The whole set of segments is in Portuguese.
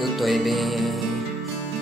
Eu tô aí bem,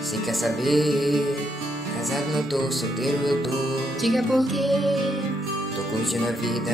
se quer saber. Casado não tô, solteiro eu tô. Diga por quê? Tô curtindo a vida,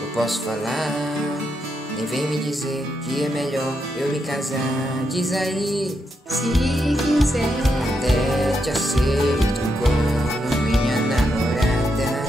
eu posso falar. Nem vem me dizer que é melhor eu me casar. Diz aí, Se quiser, até te aceito como minha namorada.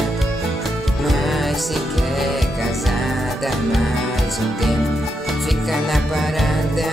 Mas se quer casada mais um tempo, fica na parada.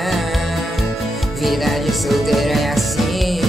Vida de solteiro é assim,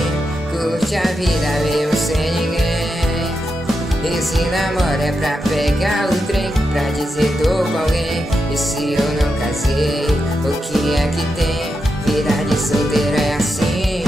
curte a vida mesmo sem ninguém. Esse namoro é pra pegar o trem, pra dizer tô com alguém. E se eu não casei, o que é que tem? Vida de solteiro é assim,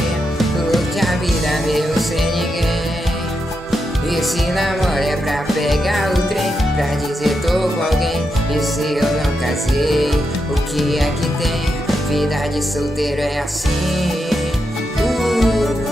curte a vida mesmo sem ninguém. Esse namoro o que é que tem? Vida de solteiro é assim. Uh.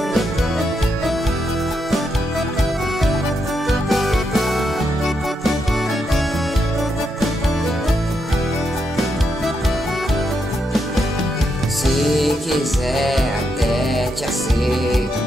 Se quiser, até te aceito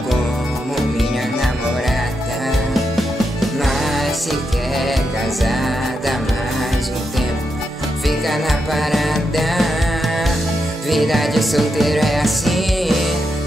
Vida de solteiro é assim,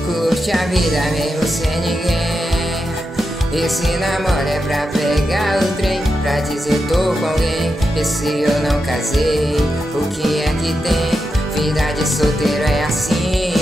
curte a vida mesmo sem ninguém. Esse namoro é pra pegar o trem, pra dizer tô com alguém. E se eu não casei, o que é que tem? Vida de solteiro é assim,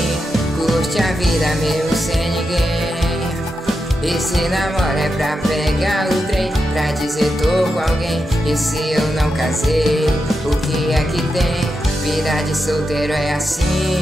curte a vida mesmo sem ninguém. Esse namoro é pra pegar o trem, pra dizer tô com alguém. E se eu não casei, o que é que tem? Vida de solteiro é assim.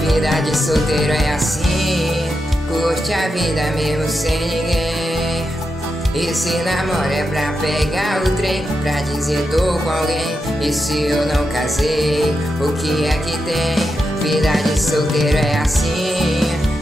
Vida de solteiro é assim, curte a vida mesmo sem ninguém. Esse namoro é pra pegar o trem, pra dizer tô com alguém. E se eu não casei, o que é que tem? Vida de solteiro é assim,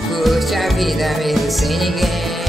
curte a vida mesmo sem ninguém.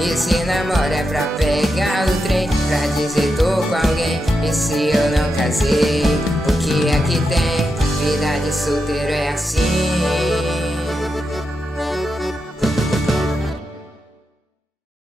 Esse namoro é pra pegar o trem, pra dizer tô com alguém. E se eu não casei, o que é que tem? Vida de solteiro é assim.